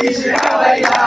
খাওয়াইলা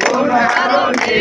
কোন কারণে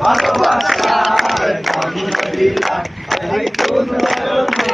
ভালোবাসার নাম দিলা আরে কোন কারণে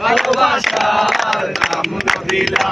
ভালোবাসার নাম দিলা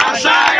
আশা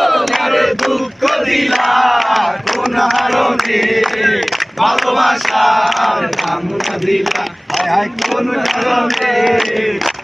বদলে দুঃখ দিলা, কোন হারণে ভালোবাসার নাম দিলা, হায় কোন কারণে?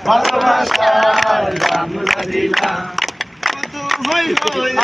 ভালোবাসার নাম দিলা।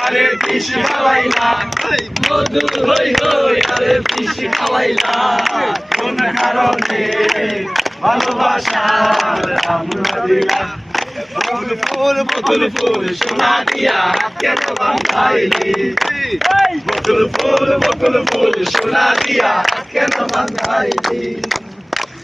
আরে বিষ খাওয়াইলা মধু হই হই, আরে বিষ খাওয়াইলা, কোন কারণে? ভালোবাসার নাম দিলা। ফুল ফুল ফুল ফুল সোনা দিয়া কেন বান্ধাইলি বকুল ফুল বকুল ফুল সোনা দিয়া কেন বান্ধাইলি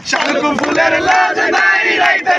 শালুক ফুলের লাজ নাই রাইতে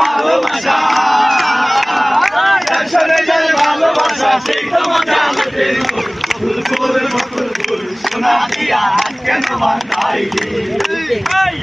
ভালোবাসা সনের ভালোবাসা সেই তোমাকে আমাকে ফুল ফুল বকুল ফুল সোনা দিয়া কেন বান্ধাইলি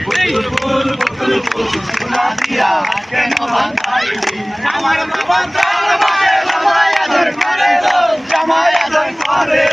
ফুল ফুল বকুল ফুল সোনা দিয়া কেন বান্ধাইলি আমার বাবা তার মায়ে জামাই আদর করে দো জামাই আদর করে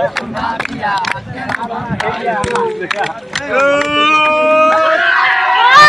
Hallelujah.